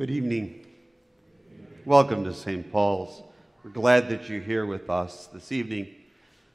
Good evening. Welcome to St. Paul's. We're glad that you're here with us this evening.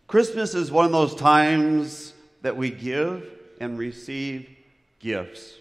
Christmas is one of those times that we give and receive gifts.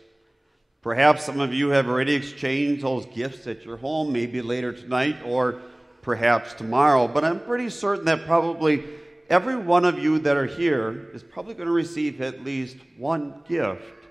Perhaps some of you have already exchanged those gifts at your home, maybe later tonight or perhaps tomorrow, but I'm pretty certain that probably every one of you that are here is probably going to receive at least one gift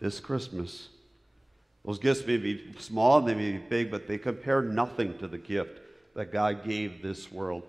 this Christmas. Those gifts may be small, and they may be big, but they compare nothing to the gift that God gave this world.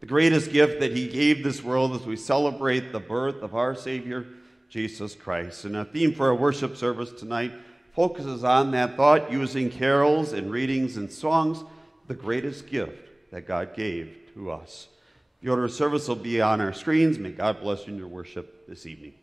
The greatest gift that He gave this world as we celebrate the birth of our Savior, Jesus Christ. And our theme for our worship service tonight focuses on that thought using carols and readings and songs, the greatest gift that God gave to us. The order of service will be on our screens. May God bless you in your worship this evening.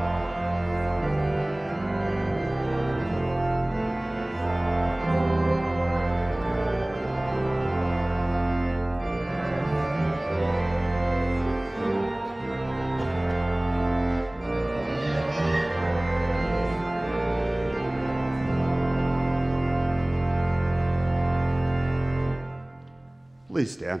Please stand.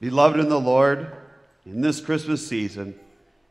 Beloved in the Lord, in this Christmas season,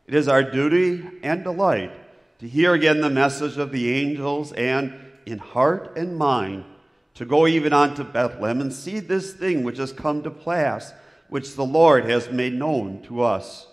it is our duty and delight to hear again the message of the angels and, in heart and mind, to go even on to Bethlehem and see this thing which has come to pass, which the Lord has made known to us,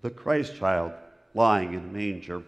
the Christ child lying in a manger.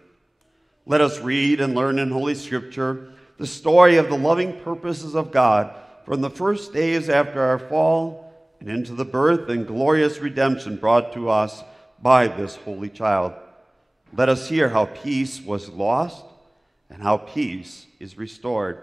Let us read and learn in Holy Scripture the story of the loving purposes of God from the first days after our fall and into the birth and glorious redemption brought to us by this holy child. Let us hear how peace was lost and how peace is restored.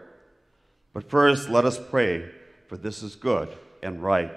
But first, let us pray, for this is good and right.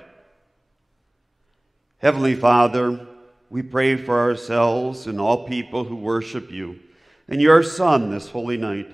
Heavenly Father, we pray for ourselves and all people who worship you and your Son this holy night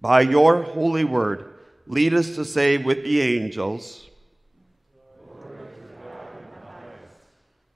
by your holy word, lead us to say with the angels,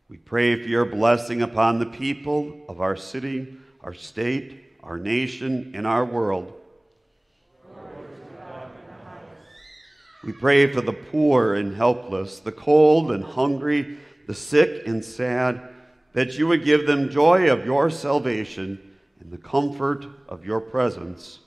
We pray for your blessing upon the people of our city, our state, our nation, and our world. We pray for the poor and helpless, the cold and hungry, the sick and sad, that you would give them joy of your salvation and the comfort of your presence.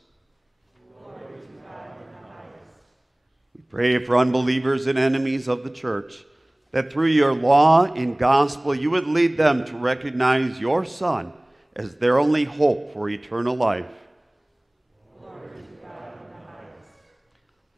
Pray for unbelievers and enemies of the church, that through your law and gospel you would lead them to recognize your Son as their only hope for eternal life.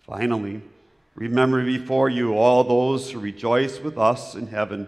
Finally, remember before you all those who rejoice with us in heaven,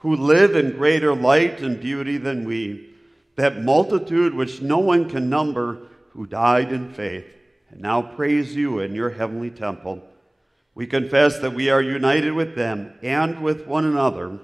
who live in greater light and beauty than we, that multitude which no one can number, who died in faith, and now praise you in your heavenly temple. We confess that we are united with them and with one another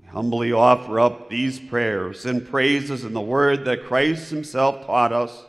We humbly offer up these prayers and praises in the word that Christ Himself taught us.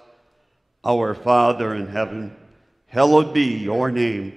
Our Father in heaven, hallowed be your name.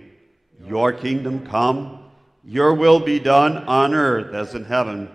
Your kingdom come, your will be done on earth as in heaven.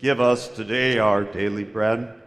Give us today our daily bread.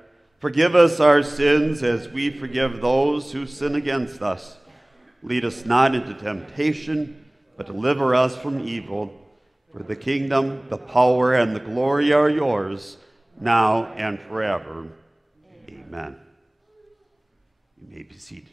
Forgive us our sins as we forgive those who sin against us. Lead us not into temptation, but deliver us from evil. For the kingdom, the power, and the glory are yours, now and forever. Amen. You may be seated.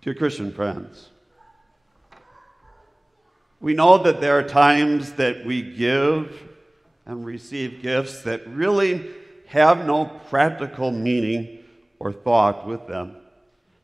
Dear Christian friends, we know that there are times that we give and receive gifts that really have no practical meaning or thought with them.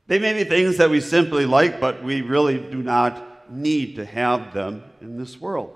They may be things that we simply like, but we really do not need to have them in this world.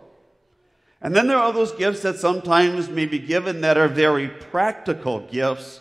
And then there are those gifts that sometimes may be given that are very practical gifts,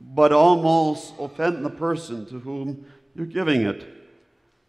but almost offend the person to whom you're giving it.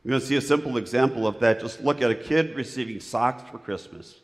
You're going to see a simple example of that. Just look at a kid receiving socks for Christmas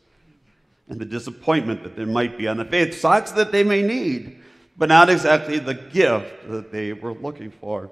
and the disappointment that there might be on the faith. Socks that they may need, but not exactly the gift that they were looking for.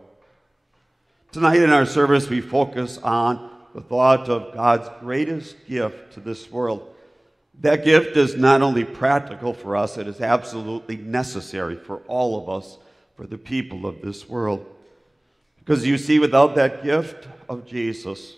Tonight in our service, we focus on the thought of God's greatest gift to this world. That gift is not only practical for us, it is absolutely necessary for all of us, for the people of this world. Because you see, without that gift of Jesus,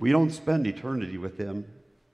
we don't spend eternity with Him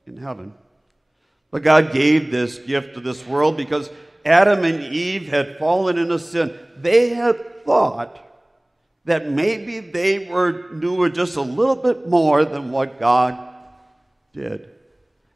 in heaven. But God gave this gift to this world because Adam and Eve had fallen into sin, they had thought that maybe they were knew just a little bit more than what God did.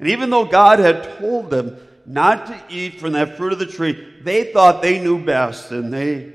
And even though God had told them not to eat from that fruit of the tree, they thought they knew best and they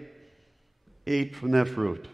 ate from that fruit.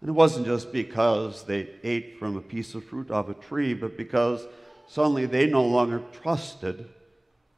And it wasn't just because they ate from a piece of fruit off a tree, but because suddenly they no longer trusted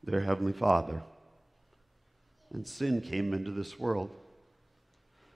their Heavenly Father and sin came into this world.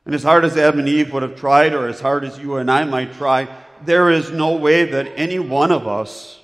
And as hard as Adam and Eve would have tried, or as hard as you and I might try, there is no way that any one of us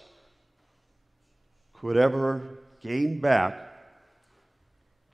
could ever gain back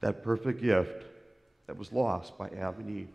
that perfect gift that was lost by Adam and Eve.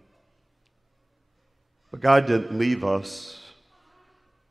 But God didn't leave us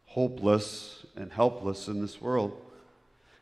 hopeless and helpless in this world.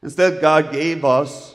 Instead, God gave us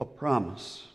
a promise.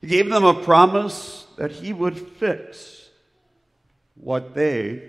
He gave them a promise that he would fix what they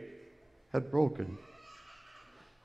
had broken.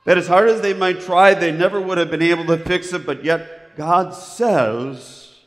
That as hard as they might try, they never would have been able to fix it, but yet God says,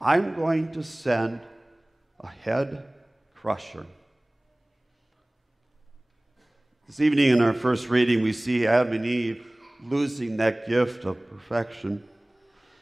I'm going to send a head crusher. This evening, in our first reading, we see Adam and Eve losing that gift of perfection.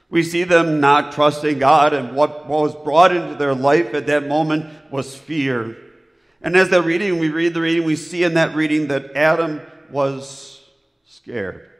We see them not trusting God, and what was brought into their life at that moment was fear. And as they're reading, we read the reading, we see in that reading that Adam was scared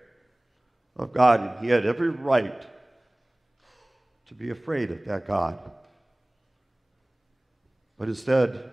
of God, and he had every right to be afraid of that God. But instead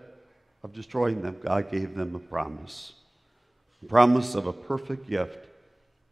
of destroying them, God gave them a promise promise of a perfect gift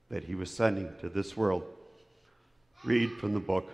that he was sending to this world read from the book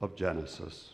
of Genesis.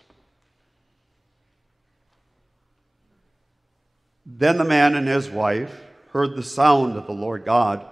Then the man and his wife heard the sound of the Lord God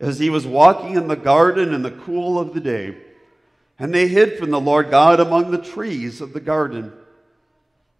as he was walking in the garden in the cool of the day. And they hid from the Lord God among the trees of the garden.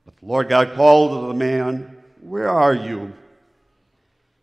But the Lord God called to the man, Where are you?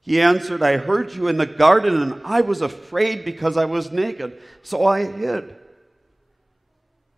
He answered, I heard you in the garden, and I was afraid because I was naked, so I hid.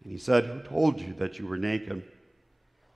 And he said, Who told you that you were naked?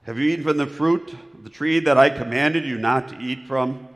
Have you eaten from the fruit of the tree that I commanded you not to eat from?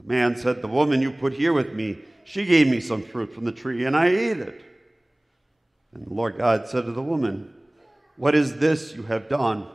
The man said, The woman you put here with me, she gave me some fruit from the tree, and I ate it. And the Lord God said to the woman, What is this you have done?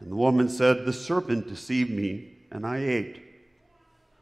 And the woman said, The serpent deceived me, and I ate.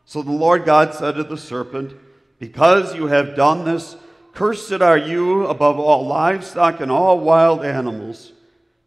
So the Lord God said to the serpent, Because you have done this, cursed are you above all livestock and all wild animals.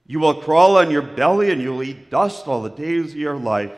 You will crawl on your belly, and you'll eat dust all the days of your life.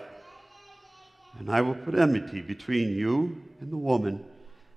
And I will put enmity between you and the woman,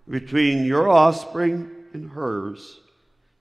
between your offspring and hers.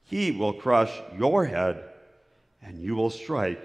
He will crush your head, and you will strike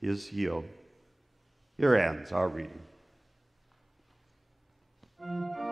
his heel. Here ends our reading. Thank you.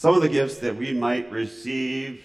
Some of the gifts that we might receive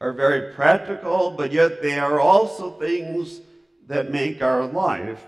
are very practical, but yet they are also things that make our life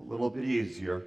a little bit easier.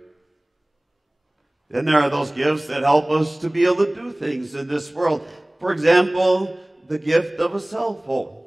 Then there are those gifts that help us to be able to do things in this world. For example, the gift of a cell phone.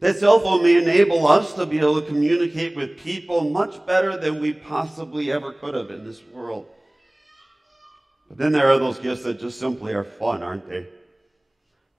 That cell phone may enable us to be able to communicate with people much better than we possibly ever could have in this world. But then there are those gifts that just simply are fun, aren't they?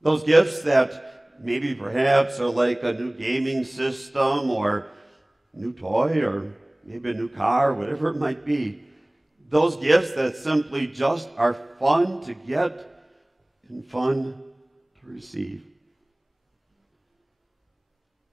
Those gifts that maybe perhaps are like a new gaming system or new toy or maybe a new car, whatever it might be. Those gifts that simply just are fun to get and fun to receive.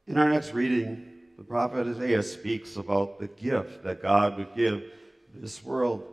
In our next reading, the prophet Isaiah speaks about the gift that God would give this world.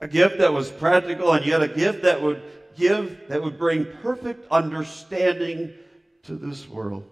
A gift that was practical and yet a gift that would give that would bring perfect understanding to this world.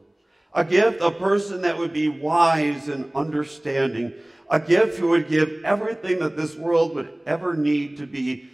A gift, a person that would be wise and understanding. A gift who would give everything that this world would ever need to be,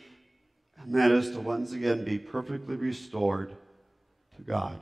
and that is to once again be perfectly restored to God.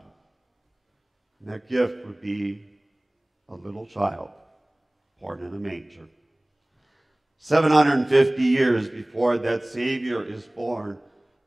And that gift would be a little child born in a manger. 750 years before that Savior is born,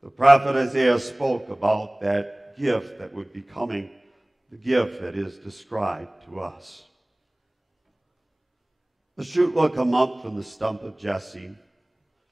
the prophet Isaiah spoke about that gift that would be coming, the gift that is described to us. The shoot will come up from the stump of Jesse.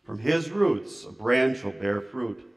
From his roots, a branch will bear fruit.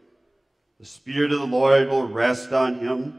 The Spirit of the Lord will rest on him,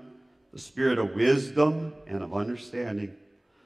the Spirit of wisdom and of understanding,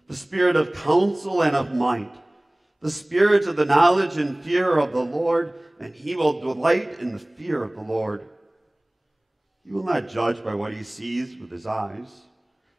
the Spirit of counsel and of might, the Spirit of the knowledge and fear of the Lord and he will delight in the fear of the Lord. He will not judge by what he sees with his eyes,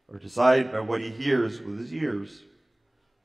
or decide by what he hears with his ears,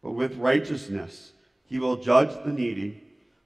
but with righteousness he will judge the needy.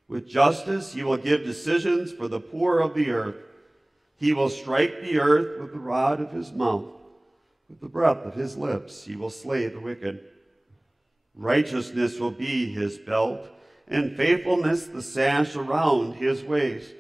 With justice he will give decisions for the poor of the earth. He will strike the earth with the rod of his mouth. With the breath of his lips he will slay the wicked. Righteousness will be his belt and faithfulness the sash around his waist.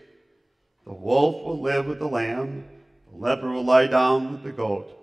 The wolf will live with the lamb, the leper will lie down with the goat,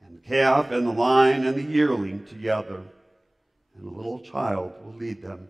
and the calf and the lion and the yearling together, and a little child will lead them.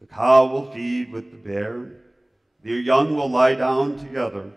The cow will feed with the bear, their young will lie down together,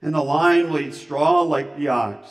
and the lion will eat straw like the ox.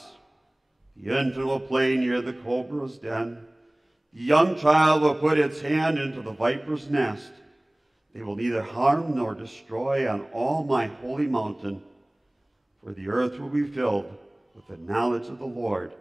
The infant will play near the cobra's den. The young child will put its hand into the viper's nest. They will neither harm nor destroy on all my holy mountain, for the earth will be filled with the knowledge of the Lord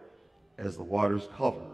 as the waters cover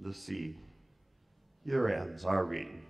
the sea. Here ends our reading.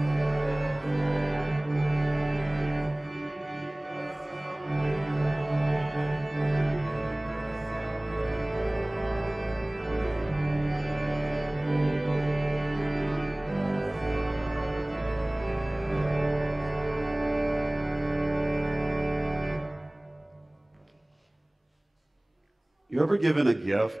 Ever given a gift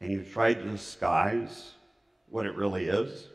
and you've tried to disguise what it really is?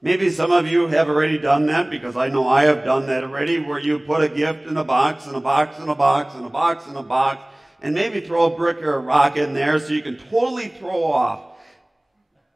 Maybe some of you have already done that because I know I have done that already, where you put a gift in a box, and a box, and a box, and a box, and a box, and maybe throw a brick or a rock in there so you can totally throw off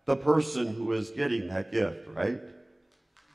the person who is getting that gift, right?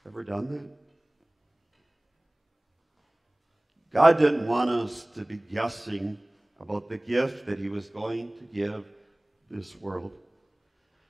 Ever done that? God didn't want us to be guessing about the gift that he was going to give this world.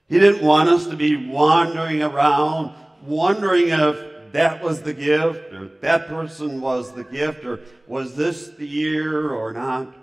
He didn't want us to be wandering around, wondering if that was the gift, or that person was the gift, or was this the year or not.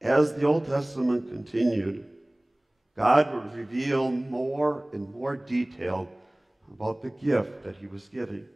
As the Old Testament continued, God would reveal more and more detail about the gift that he was giving.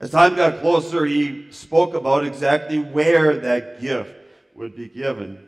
As time got closer, he spoke about exactly where that gift would be given.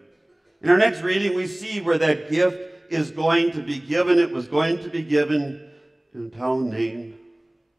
In our next reading, we see where that gift is going to be given. It was going to be given in a town named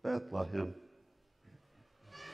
Bethlehem.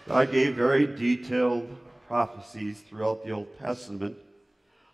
God gave very detailed prophecies throughout the Old Testament,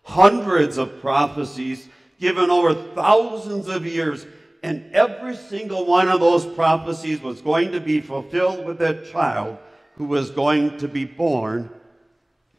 hundreds of prophecies given over thousands of years and every single one of those prophecies was going to be fulfilled with that child who was going to be born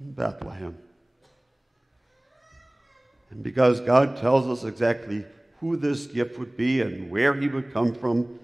in Bethlehem. And because God tells us exactly who this gift would be and where he would come from,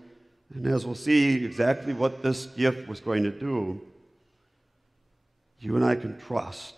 and as we'll see exactly what this gift was going to do, you and I can trust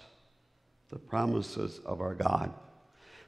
the promises of our God.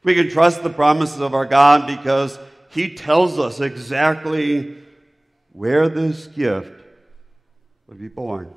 We can trust the promises of our God because he tells us exactly where this gift would be born.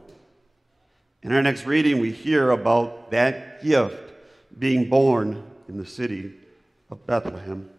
In our next reading, we hear about that gift being born in the city of Bethlehem.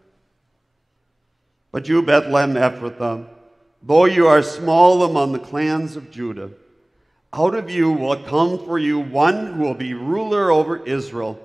But you, Bethlehem Ephrathah, though you are small among the clans of Judah, out of you will come for you one who will be ruler over Israel,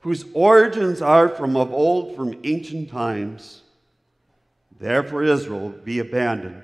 whose origins are from of old, from ancient times. Therefore, Israel will be abandoned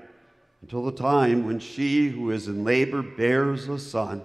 until the time when she who is in labor bears a son,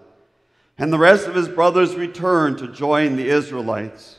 and the rest of his brothers return to join the Israelites.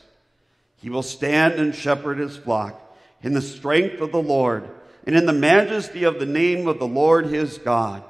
He will stand and shepherd his flock in the strength of the Lord and in the majesty of the name of the Lord his God.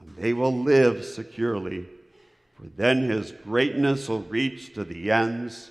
And they will live securely, for then his greatness will reach to the ends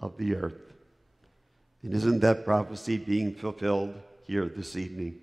of the earth. And isn't that prophecy being fulfilled here this evening?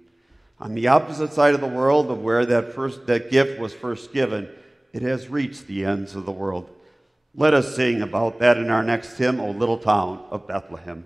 On the opposite side of the world of where that, first, that gift was first given, it has reached the ends of the world. Let us sing about that in our next hymn, O Little Town of Bethlehem.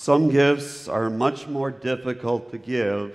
Some gifts are much more difficult to give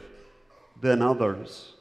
than others.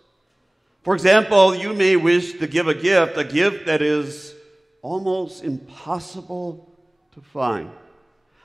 For example, you may wish to give a gift, a gift that is almost impossible to find.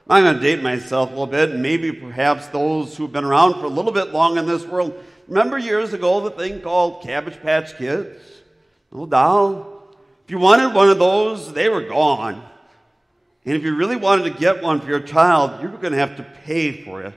I'm going to date myself a little bit, maybe perhaps those who've been around for a little bit long in this world. Remember years ago the thing called Cabbage Patch Kids? No doubt. If you wanted one of those, they were gone. And if you really wanted to get one for your child, you were going to have to pay for it.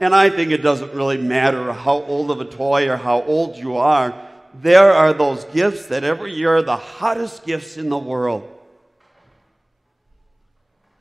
And I think it doesn't really matter how old of a toy or how old you are. There are those gifts that every year are the hottest gifts in the world.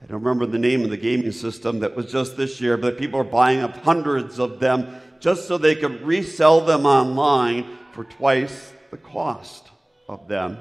I don't remember the name of the gaming system that was just this year, but people are buying up hundreds of them just so they could resell them online for twice the cost of them.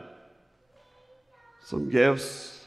Some gifts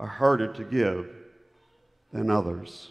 are harder to give than others.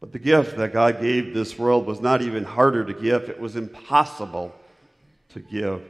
But the gift that God gave this world was not even harder to give, it was impossible to give.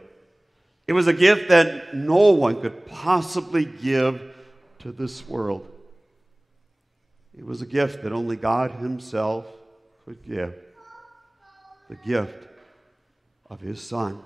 It was a gift that no one could possibly give to this world. It was a gift that only God Himself could give the gift of His Son.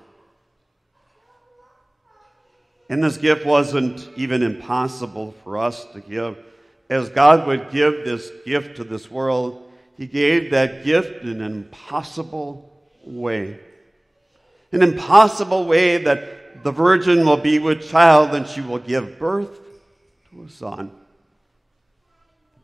And this gift wasn't even impossible for us to give. As God would give this gift to this world, He gave that gift in an impossible way. An impossible way that the virgin will be with child and she will give birth to a son.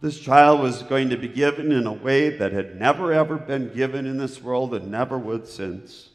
This child was going to be given in a way that had never ever been given in this world and never would since.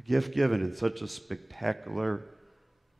A gift given in such a spectacular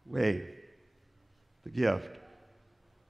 way. The gift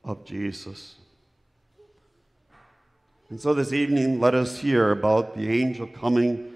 of Jesus. And so this evening, let us hear about the angel coming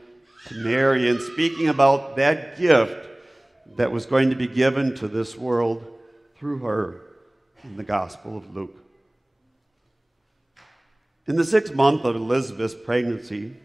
to Mary and speaking about that gift that was going to be given to this world through her in the Gospel of Luke. In the sixth month of Elizabeth's pregnancy,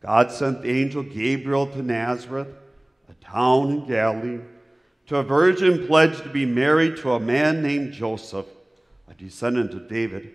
God sent the angel Gabriel to Nazareth, a town in Galilee, to a virgin pledged to be married to a man named Joseph, a descendant of David.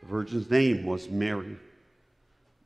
The virgin's name was Mary.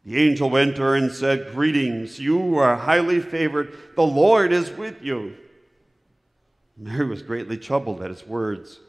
The angel went to her and said, Greetings, you are highly favored. The Lord is with you. Mary was greatly troubled at his words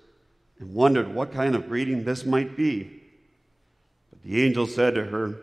and wondered what kind of greeting this might be. But the angel said to her,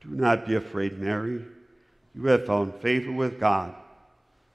Do not be afraid, Mary. You have found favor with God.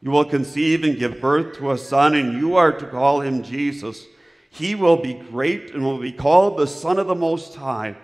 You will conceive and give birth to a son, and you are to call him Jesus. He will be great and will be called the Son of the Most High.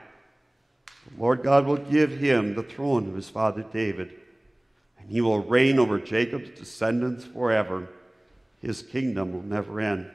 The Lord God will give him the throne of his father David, and he will reign over Jacob's descendants forever. His kingdom will never end.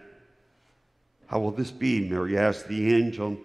How will this be? Mary asked the angel,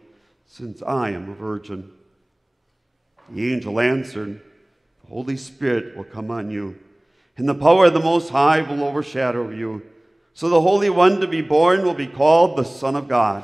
since I am a virgin. The angel answered, The Holy Spirit will come on you, and the power of the Most High will overshadow you. So the Holy One to be born will be called the Son of God.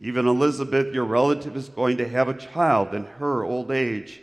Even Elizabeth, your relative, is going to have a child in her old age.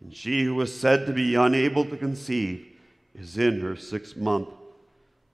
And she who was said to be unable to conceive is in her sixth month,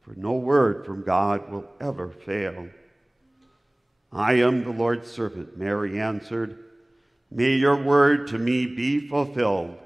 for no word from God will ever fail. I am the Lord's servant, Mary answered. May your word to me be fulfilled.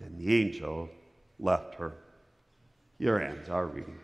Then the angel left her. Here ends our reading.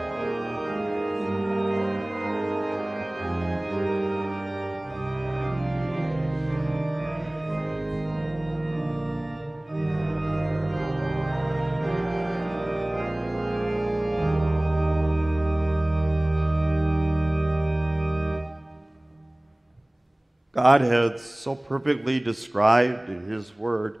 God had so perfectly described in His Word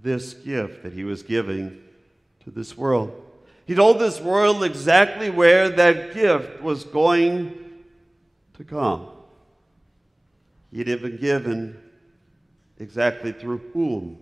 this gift that He was giving to this world. He told this world exactly where that gift was going to come. He'd even given exactly through whom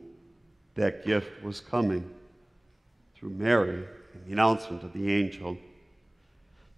that gift was coming through Mary and the announcement of the angel.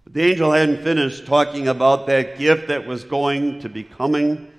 But the angel hadn't finished talking about that gift that was going to be coming.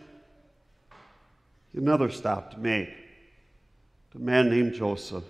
Another stop to make. A man named Joseph,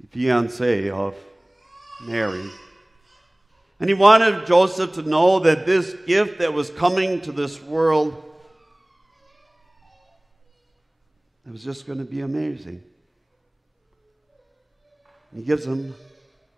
the fiance of Mary. And he wanted Joseph to know that this gift that was coming to this world it was just going to be amazing. He gives him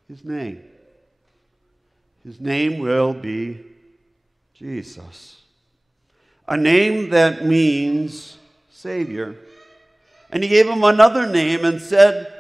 his name. His name will be Jesus. A name that means Savior. And he gave him another name and said,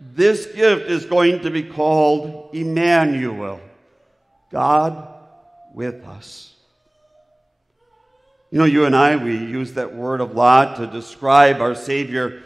This gift is going to be called Emmanuel, God with us. You know, you and I, we use that word a lot to describe our Savior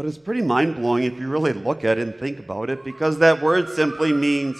but it's pretty mind blowing if you really look at it and think about it because that word simply means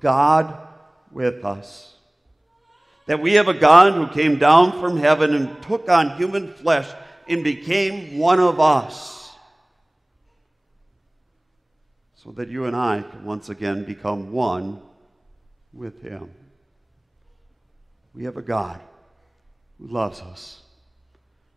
God with us. That we have a God who came down from heaven and took on human flesh and became one of us. So that you and I can once again become one with Him. We have a God who loves us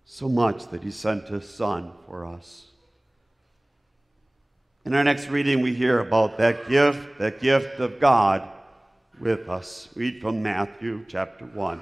so much that He sent His Son for us. In our next reading, we hear about that gift, that gift of God with us. Read from Matthew chapter 1.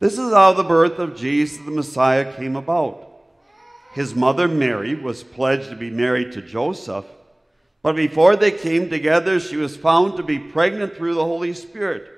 This is how the birth of Jesus the Messiah came about. His mother Mary was pledged to be married to Joseph, but before they came together, she was found to be pregnant through the Holy Spirit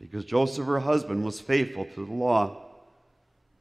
because Joseph, her husband, was faithful to the law.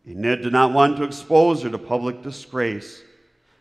And Ned did not want to expose her to public disgrace.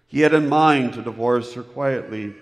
He had in mind to divorce her quietly.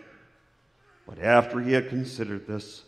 But after he had considered this,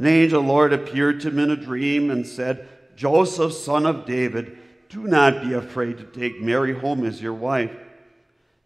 an angel Lord appeared to him in a dream and said, Joseph, son of David, do not be afraid to take Mary home as your wife,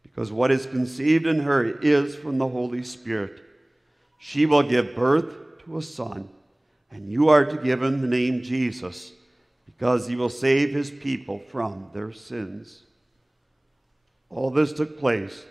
because what is conceived in her is from the Holy Spirit. She will give birth to a son, and you are to give him the name Jesus, because he will save his people from their sins. All this took place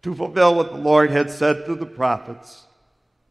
to fulfill what the Lord had said through the prophets.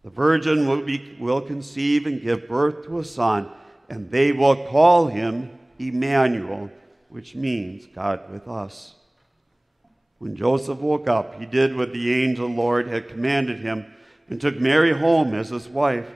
The virgin will, be, will conceive and give birth to a son, and they will call him Emmanuel, which means God with us. When Joseph woke up, he did what the angel Lord had commanded him and took Mary home as his wife.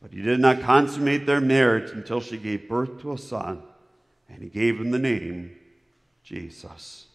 But he did not consummate their marriage until she gave birth to a son, and he gave him the name Jesus.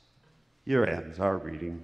Here ends our reading.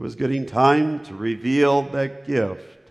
Was getting time to reveal that gift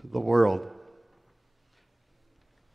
to the world.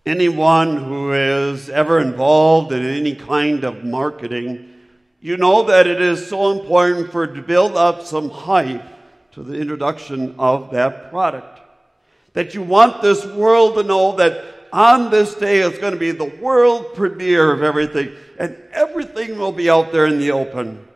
Anyone who is ever involved in any kind of marketing, you know that it is so important for to build up some hype to the introduction of that product. That you want this world to know that on this day it's going to be the world premiere of everything, and everything will be out there in the open.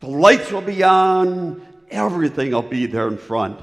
The lights will be on, everything will be there in front.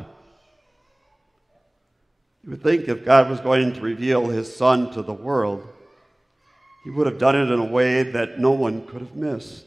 You would think if God was going to reveal his son to the world, he would have done it in a way that no one could have missed.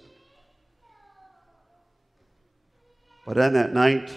But on that night,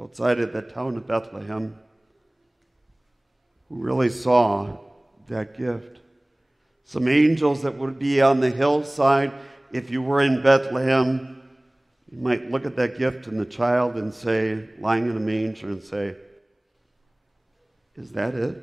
outside of the town of Bethlehem, who really saw that gift. Some angels that would be on the hillside. If you were in Bethlehem, you might look at that gift and the child and say, lying in a manger, and say, Is that it?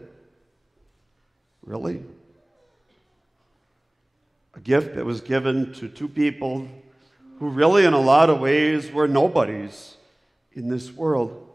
Really? A gift that was given to two people who, really, in a lot of ways, were nobodies in this world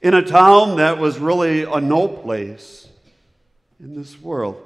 in a town that was really a no place in this world.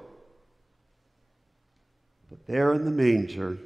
But there in the manger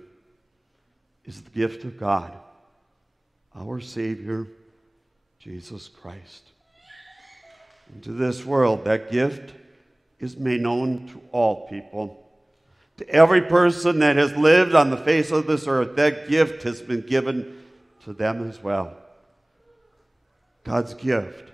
is the gift of God, our Savior, Jesus Christ. Into this world, that gift is made known to all people. To every person that has lived on the face of this earth, that gift has been given to them as well. God's gift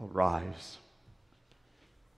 arrives.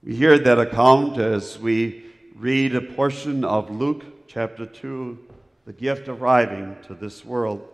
We hear that account as we read a portion of Luke chapter 2, the gift arriving to this world.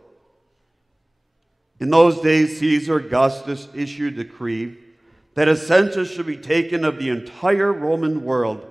In those days, Caesar Augustus issued a decree that a census should be taken of the entire Roman world.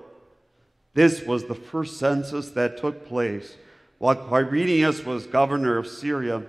This was the first census that took place while Quirinius was governor of Syria,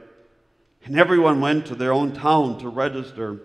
and everyone went to their own town to register.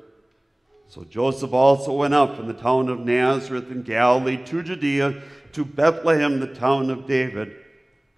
So Joseph also went up from the town of Nazareth in Galilee to Judea to Bethlehem, the town of David,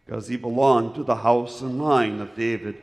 because he belonged to the house and line of David.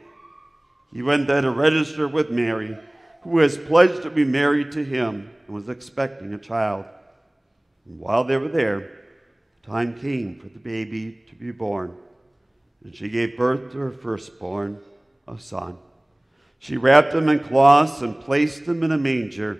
He went there to register with Mary, who was pledged to be married to him and was expecting a child. And while they were there, the time came for the baby to be born, and she gave birth to her firstborn, a son. She wrapped him in cloths and placed him in a manger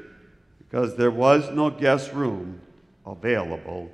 because there was no guest room available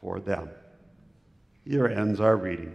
for them. Here ends our reading.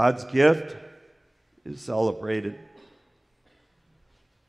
God's gift is celebrated.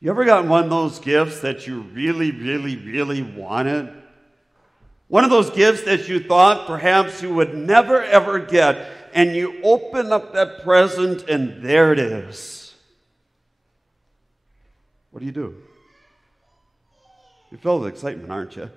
You ever gotten one of those gifts that you really, really, really wanted? One of those gifts that you thought perhaps you would never ever get, and you open up that present and there it is. What do you do? You're filled with excitement, aren't you?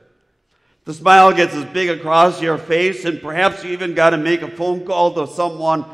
The smile gets as big across your face, and perhaps you even got to make a phone call to someone,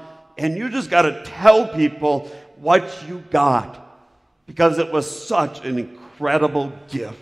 and you just got to tell people what you got because it was such an incredible gift.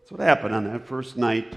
That's what happened on that first night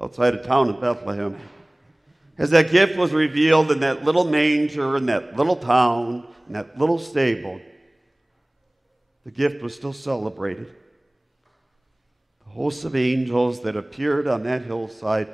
outside of town of Bethlehem. As that gift was revealed in that little manger, in that little town, in that little stable, the gift was still celebrated. The hosts of angels that appeared on that hillside,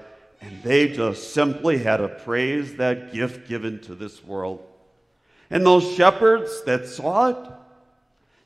and they just simply had to praise that gift given to this world. And those shepherds that saw it,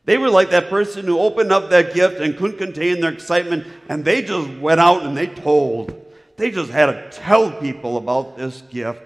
they were like that person who opened up that gift and couldn't contain their excitement, and they just went out and they told. They just had to tell people about this gift,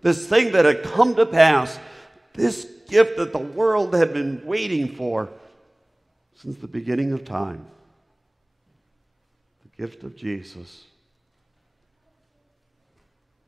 this thing that had come to pass, this gift that the world had been waiting for since the beginning of time the gift of Jesus.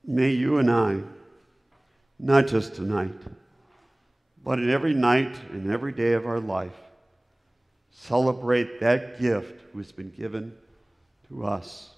May you and I, not just tonight, but in every night and every day of our life, celebrate that gift who has been given to us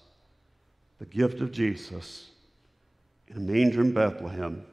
the gift of Jesus in a manger in Bethlehem.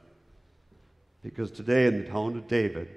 Because today in the town of David,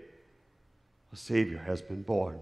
a Savior has been born.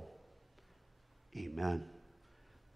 Amen.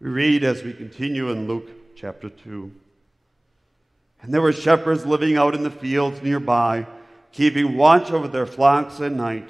We read as we continue in Luke chapter 2. And there were shepherds living out in the fields nearby keeping watch over their flocks at night.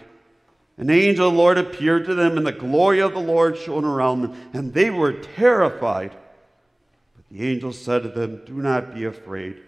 An angel of the Lord appeared to them, and the glory of the Lord shone around them, and they were terrified. But the angel said to them, Do not be afraid.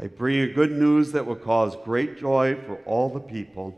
I bring you good news that will cause great joy for all the people.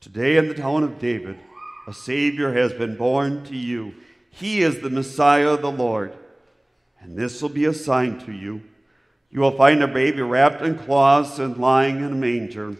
Today in the town of David, a Savior has been born to you. He is the Messiah of the Lord. And this will be a sign to you you will find a baby wrapped in cloths and lying in a manger.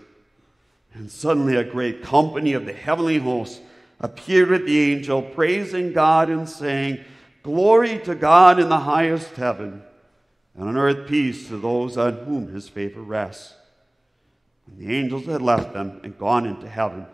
And suddenly a great company of the heavenly hosts appeared with the angel, praising God and saying, Glory to God in the highest heaven, and on earth peace to those on whom his favor rests. When the angels had left them and gone into heaven,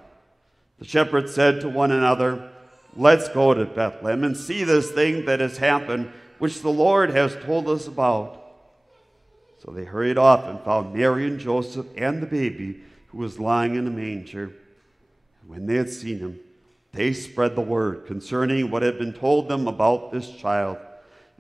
the shepherds said to one another, Let's go to Bethlehem and see this thing that has happened, which the Lord has told us about. So they hurried off and found Mary and Joseph and the baby who was lying in a manger. When they had seen him, they spread the word concerning what had been told them about this child.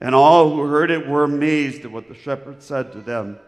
And all who heard it were amazed at what the shepherds said to them.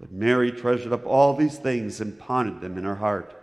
But Mary treasured up all these things and pondered them in her heart.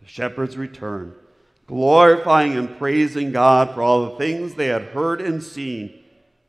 The shepherds returned, glorifying and praising God for all the things they had heard and seen,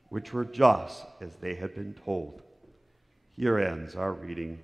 which were just as they had been told. Here ends our reading.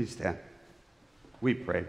Please stand. We pray.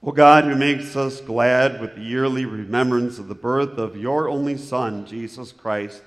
O God, who makes us glad with the yearly remembrance of the birth of your only Son, Jesus Christ,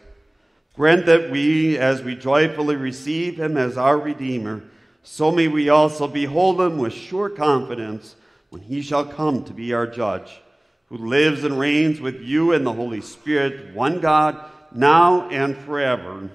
grant that we, as we joyfully receive him as our Redeemer, so may we also behold him with sure confidence when he shall come to be our judge, who lives and reigns with you and the Holy Spirit, one God, now and forever.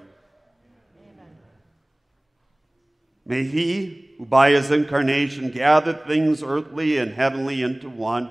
May he, who by his incarnation gathered things earthly and heavenly into one,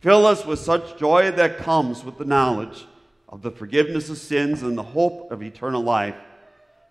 fill us with such joy that comes with the knowledge of the forgiveness of sins and the hope of eternal life.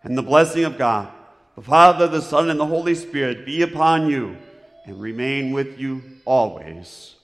And the blessing of God, the Father, the Son, and the Holy Spirit be upon you and remain with you always.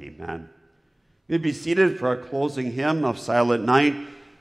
Amen. We'll be seated for our closing hymn of Silent Night.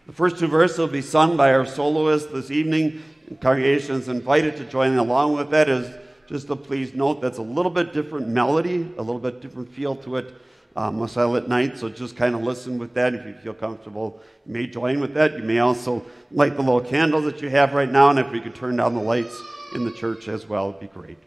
The first two verses will be sung by our soloist this evening congregation is invited to join along with that is just to please note that's a little bit different melody, a little bit different feel to it. Um, a silent night, so just kind of listen with that. If you feel comfortable, you may join with that. You may also light the little candles that you have right now, and if we could turn down the lights in the church as well, it'd be great.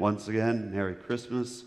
Once again, Merry Christmas.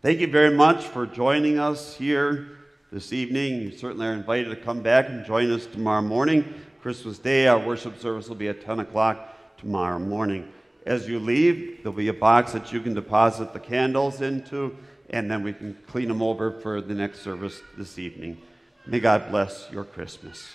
Thank you very much for joining us here this evening. You certainly are invited to come back and join us tomorrow morning. Christmas Day, our worship service will be at 10 o'clock tomorrow morning. As you leave, there'll be a box that you can deposit the candles into, and then we can clean them over for the next service this evening. May God bless your Christmas.